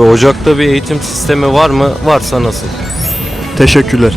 Ocak'ta bir eğitim sistemi var mı? Varsa nasıl? Teşekkürler.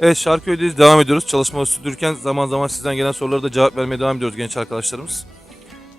Evet Şarköy'deyiz devam ediyoruz. Çalışma sürdürürken zaman zaman sizden gelen sorulara da cevap vermeye devam ediyoruz genç arkadaşlarımız.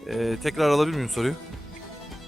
Ee, tekrar alabilir miyim soruyu?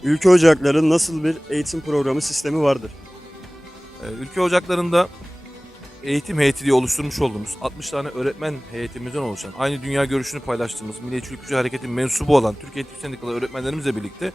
Ülke ocakları nasıl bir eğitim programı sistemi vardır? Ee, ülke ocaklarında eğitim heyeti diye oluşturmuş olduğumuz 60 tane öğretmen heyetimizden oluşan, aynı dünya görüşünü paylaştığımız, Milliyetçi Ülkücü Hareket'in mensubu olan Türkiye Eğitim Sendikalı öğretmenlerimizle birlikte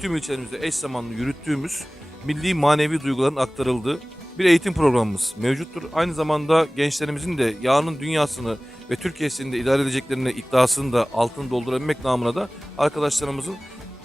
tüm ilçelerimizde eş zamanlı yürüttüğümüz milli manevi duyguların aktarıldığı bir eğitim programımız mevcuttur. Aynı zamanda gençlerimizin de yarının dünyasını ve Türkiye'sini de idare edeceklerine iddiasını da altını doldurabilmek namına da arkadaşlarımızın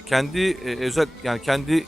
kendi e, özel yani kendi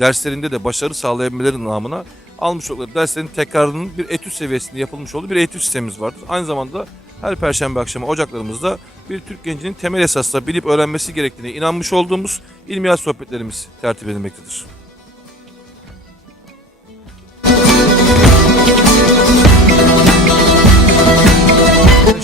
derslerinde de başarı sağlayabilmeleri namına almış oldukları derslerin tekrarının bir etüt seviyesinde yapılmış olduğu bir eğitim sistemimiz vardır. Aynı zamanda her perşembe akşamı ocaklarımızda bir Türk gencinin temel esasla bilip öğrenmesi gerektiğine inanmış olduğumuz ilmihal sohbetlerimiz tertip edilmektedir.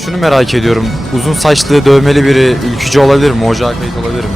Şunu merak ediyorum. Uzun saçlı dövmeli biri ülkücü olabilir mi? Ocağa kayıt olabilir mi?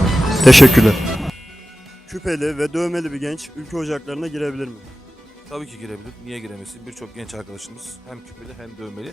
Teşekkürler. Küpeli ve dövmeli bir genç ülke ocaklarına girebilir mi? Tabii ki girebilir. Niye giremesin? Birçok genç arkadaşımız hem küpeli hem dövmeli.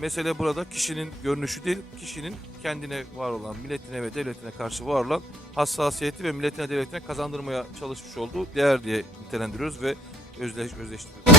Mesele burada kişinin görünüşü değil, kişinin kendine var olan, milletine ve devletine karşı var olan hassasiyeti ve milletine devletine kazandırmaya çalışmış olduğu değer diye nitelendiriyoruz ve özdeş, özdeştiriyoruz.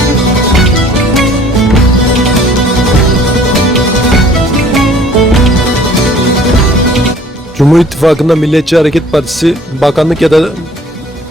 Cumhur İttifakı'nda Milliyetçi Hareket Partisi bakanlık ya da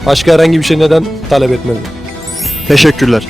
başka herhangi bir şey neden talep etmedi? Teşekkürler.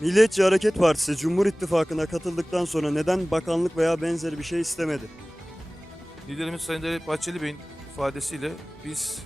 Milliyetçi Hareket Partisi Cumhur İttifakı'na katıldıktan sonra neden bakanlık veya benzeri bir şey istemedi? Liderimiz Sayın Devlet Bahçeli Bey'in ifadesiyle biz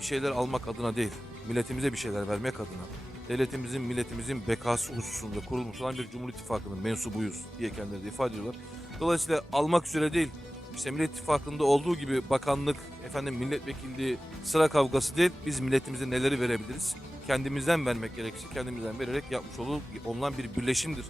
bir şeyler almak adına değil, milletimize bir şeyler vermek adına, devletimizin, milletimizin bekası hususunda kurulmuş olan bir Cumhur İttifakı'nın mensubuyuz diye kendileri de ifade ediyorlar. Dolayısıyla almak üzere değil, işte Millet İttifakı'nda olduğu gibi bakanlık, efendim milletvekilliği, sıra kavgası değil, biz milletimize neleri verebiliriz? Kendimizden vermek gerekirse kendimizden vererek yapmış olunan bir birleşimdir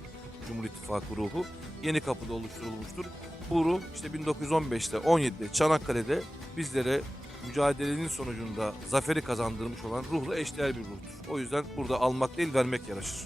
Cumhur İttifakı ruhu. Yeni kapıda oluşturulmuştur. Bu ruh işte 1915'te, 17'de, Çanakkale'de bizlere mücadelenin sonucunda zaferi kazandırmış olan ruhla eşdeğer bir ruhtur. O yüzden burada almak değil vermek yaraşır.